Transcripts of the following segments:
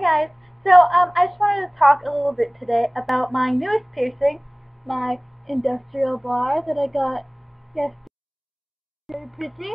Hi guys. So um, I just wanted to talk a little bit today about my newest piercing, my industrial bar that I got yesterday. Pretty.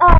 Um,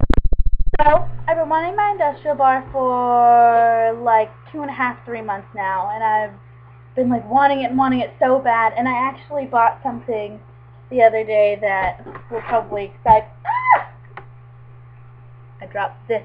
so I've been wanting my industrial bar for like two and a half, three months now, and I've been like wanting it and wanting it so bad. And I actually bought something the other day that will probably excite. Ah! I dropped this.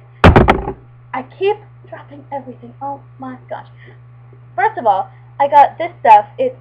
I keep dropping everything. Oh my gosh. First of all, I got this stuff. It's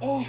eh.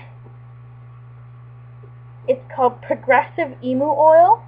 It's called Progressive Emu Oil.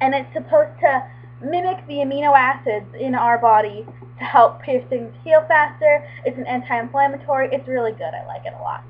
And it's supposed to mimic the amino acids in our body to help piercings heal faster. It's an anti-inflammatory. It's really good. I like it a lot.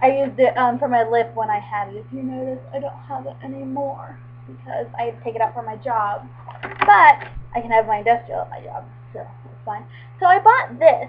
I used it um, for my lip when I had it. If you notice, I don't have it anymore because I had to take it out for my job. But I can have my industrial at my job so So I bought this,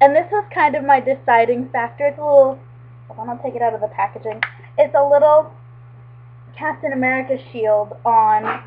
and this was kind of my deciding factor. It's a little, hold on, I'll take it out of the packaging. It's a little Captain America shield on,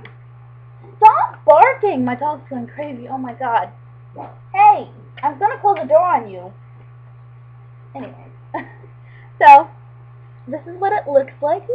stop barking! My dog's going crazy, oh my god. Hey, I'm gonna close the door on you. Anyway, so, this is what it looks like.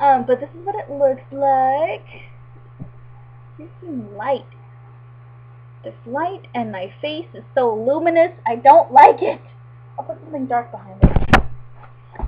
Um, but this is what it looks like. This light. This light and my face is so luminous, I don't like it. I'll put something dark behind it.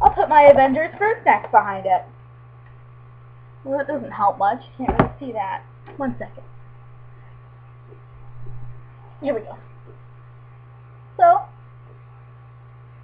I'll put my Avengers first snacks behind it. Well, that doesn't help much. You can't really see that. One second. Here we go. So,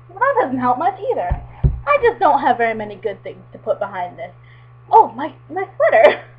well, that doesn't help much either. I just don't have very many good things to put behind this. Oh, my, my sweater.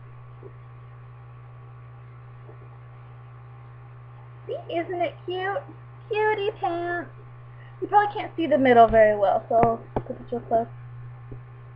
See, isn't it cute? Cutie pants. You probably can't see the middle very well, so I'll put this real close.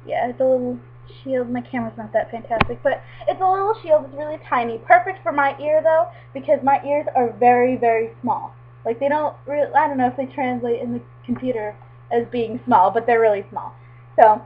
Yeah, it's a little shield. My camera's not that fantastic, but it's a little shield. It's really tiny. Perfect for my ear, though, because my ears are very, very small. Like, they don't really, I don't know if they translate in the computer as being small, but they're really small. So,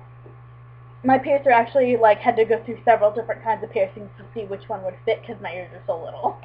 my piercer actually, like, had to go through several different kinds of piercings to see which one would fit because my ears are so little.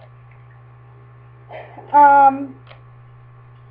Um,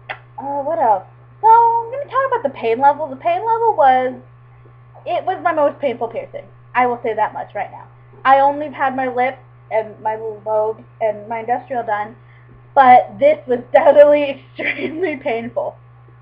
uh, what else? So, I'm going to talk about the pain level. The pain level was, it was my most painful piercing. I will say that much right now. I only had my lip and my little lobe and my industrial done, but this was definitely extremely painful.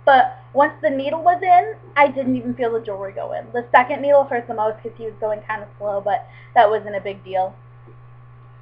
But once the needle was in, I didn't even feel the jewelry go in. The second needle hurt the most because he was going kind of slow, but that wasn't a big deal.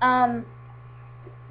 Um,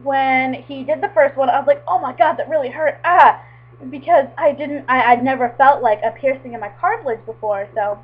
when he did the first one, I was like, oh my god, that really hurt, ah, because I didn't, I, I'd never felt like a piercing in my cartilage before, so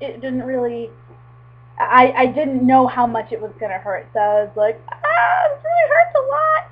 it didn't really, I, I didn't know how much it was going to hurt, so I was like, ah, this really hurts a lot,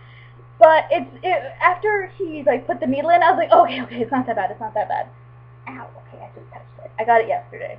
but it's, it, after he, like, put the needle in, I was like, okay, okay, it's not that bad, it's not that bad. Ow, okay, I just touched it. I got it yesterday.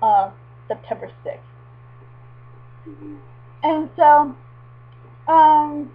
Uh, September 6th. And so, um,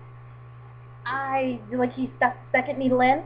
I, like, he stuck the second needle in,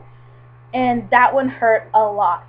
and that one hurt a lot.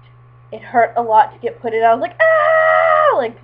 It hurt a lot to get put in. I was like, ah, like,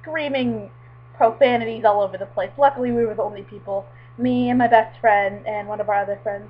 screaming profanities all over the place. Luckily, we were the only people, me and my best friend and one of our other friends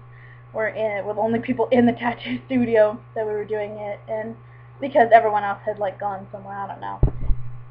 were in, were the only people in the tattoo studio that we were doing it, and because everyone else had, like, gone somewhere, I don't know.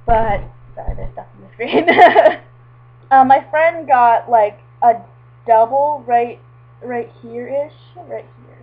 But, sorry, there's stuff on the screen. uh, my friend got, like, a double right right here-ish. Right here.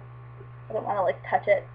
I don't want to, like, touch it.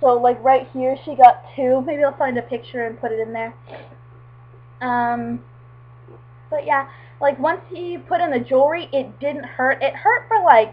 So, like, right here, she got two. Maybe I'll find a picture and put it in there. Um, but yeah, like, once he put in the jewelry, it didn't hurt. It hurt for, like,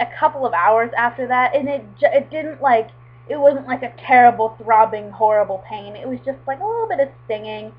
a couple of hours after that, and it, it didn't, like, it wasn't, like, a terrible, throbbing, horrible pain. It was just, like, a little bit of stinging.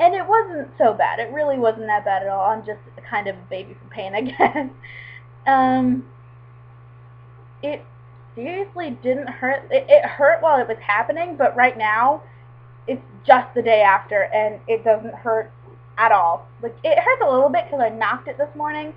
And it wasn't so bad. It really wasn't that bad at all. I'm just kind of a baby for pain, I guess. Um, it seriously didn't hurt. It, it hurt while it was happening, but right now, it's just the day after, and it doesn't hurt at all. Like it hurts a little bit because I knocked it this morning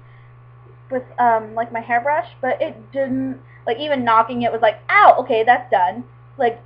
with um like my hairbrush, but it didn't. Like even knocking it was like, ow, okay, that's done. Like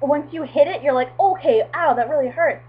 once you hit it, you're like, okay, ow, that really hurts.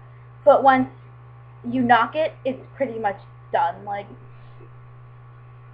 But once you knock it, it's pretty much done. Like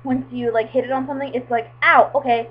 once you like hit it on something, it's like ow, okay,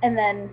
and then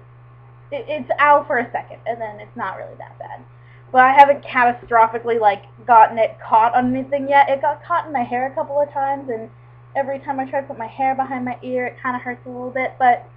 it, it's ow for a second, and then it's not really that bad. But I haven't catastrophically like gotten it caught on anything yet. It got caught in my hair a couple of times, and every time I try to put my hair behind my ear, it kind of hurts a little bit. But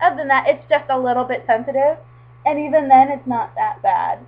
other than that, it's just a little bit sensitive, and even then, it's not that bad.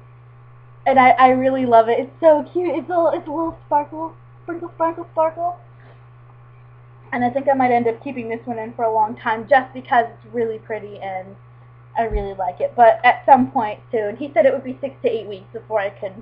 And I, I really love it. It's so cute. It's a it's a little sparkle, sprinkle, sparkle, sparkle. And I think I might end up keeping this one in for a long time just because it's really pretty and I really like it. But at some point soon, he said it would be six to eight weeks before I could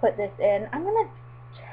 put this in. I'm gonna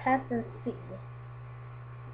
test and see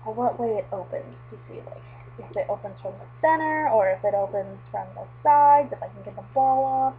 what way it opens to see like if it opens from the center or if it opens from the sides, if I can get the ball off.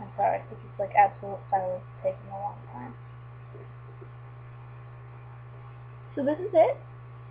I'm sorry, this is like absolute silence taking a long time. So this is it.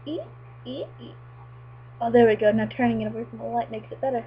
E, E, E. Oh, there we go. Now turning it away from the light makes it better.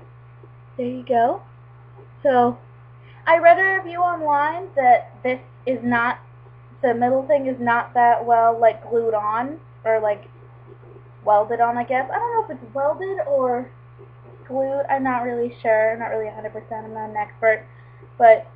There you go. So, I read a review online that this is not, the middle thing is not that well, like, glued on, or, like, welded on, I guess. I don't know if it's welded or glued. I'm not really sure. I'm not really 100%. I'm not an expert. But,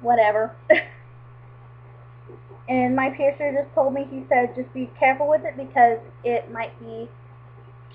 whatever. and my piercer just told me, he said, just be careful with it because it might be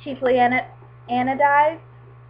cheaply anodized.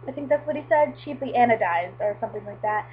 I think that's what he said, cheaply anodized or something like that.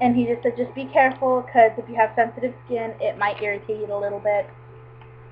And he just said, just be careful because if you have sensitive skin, it might irritate you a little bit.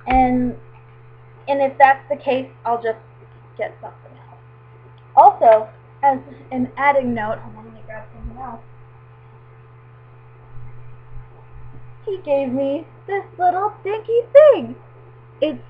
And and if that's the case, I'll just get something. Also, as an adding note, hold on, let me grab something else. He gave me this little dinky thing. It's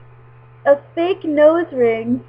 a fake nose ring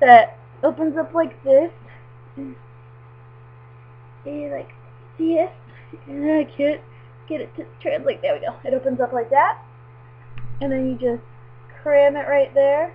that opens up like this. And you like see it? And I can't get it to translate. There we go. It opens up like that. And then you just cram it right there.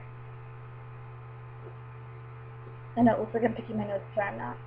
Know it looks like I'm picking my nose, but I'm not.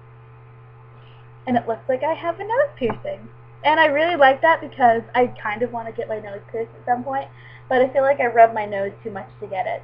And it looks like I have a nose piercing. And I really like that because I kind of want to get my nose pierced at some point, but I feel like I rub my nose too much to get it.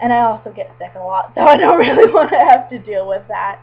And I also get sick a lot, so I don't really want to have to deal with that.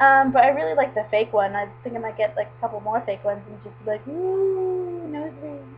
Um, but I really like the fake one. I think I might get like a couple more fake ones and just be like, ooh, nose ring.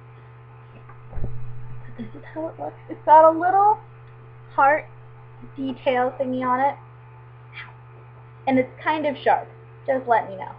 But This is how it looks. It's got a little heart detail thingy on it. And it's kind of sharp. Just let me know.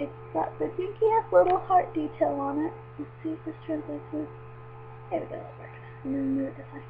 It's got the dinkiest little heart detail on it. Let's see if this translates. There we go. And then move it this way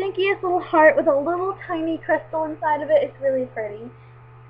dinkiest little heart with a little tiny crystal inside of it. It's really pretty.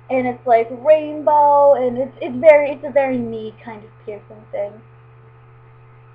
And it's like rainbow and it's it's very it's a very neat kind of piercing thing.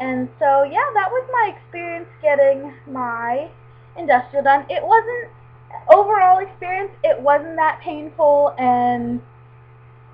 And so yeah, that was my experience getting my industrial done. It wasn't overall experience, it wasn't that painful and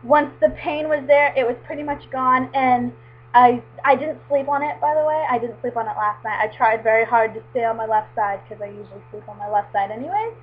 once the pain was there, it was pretty much gone and I I didn't sleep on it, by the way. I didn't sleep on it last night. I tried very hard to stay on my left side because I usually sleep on my left side anyways.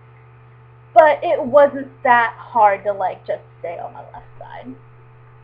But it wasn't that hard to like just stay on my left side.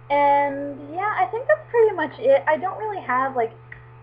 And yeah, I think that's pretty much it. I don't really have like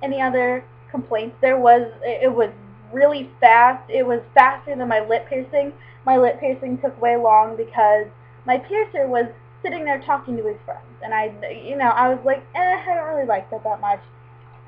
any other complaints. There was it was really fast. It was faster than my lip piercing. My lip piercing took way long because my piercer was sitting there talking to his friends, and I, you know, I was like, eh, I don't really like that that much,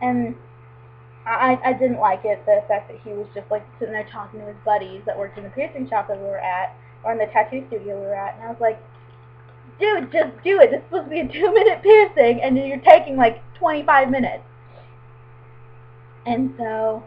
and I, I didn't like it, the fact that he was just like sitting there talking to his buddies that worked in the piercing shop that we were at, or in the tattoo studio we were at, and I was like, dude, just do it. This is supposed to be a two-minute piercing, and you're taking like 25 minutes. And so,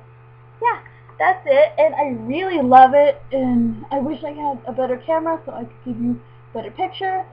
yeah, that's it, and I really love it, and I wish I had a better camera so I could give you a better picture,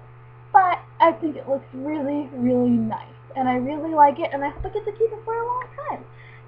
but I think it looks really, really nice. And I really like it, and I hope I get to keep it for a long time.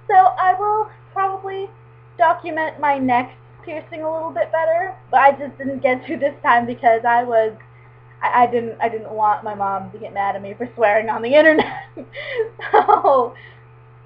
So I will probably document my next piercing a little bit better, but I just didn't get to this time because I was, I, I didn't, I didn't want my mom to get mad at me for swearing on the internet. so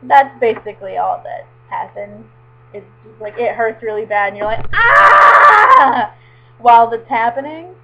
that's basically all that happened. It's just like it hurts really bad, and you're like ah while that's happening.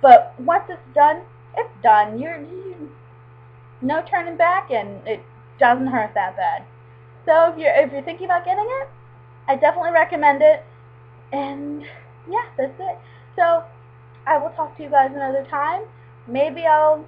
But once it's done, it's done. You're, you no turning back, and it doesn't hurt that bad. So if you're if you're thinking about getting it, I definitely recommend it. And yeah, that's it. So I will talk to you guys another time. Maybe I'll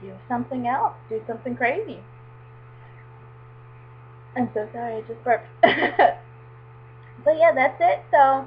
do something else, do something crazy. I'm so sorry, I just burped. but yeah, that's it. So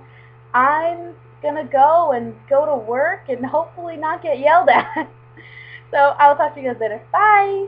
I'm gonna go and go to work and hopefully not get yelled at. so I'll talk to you guys later. Bye!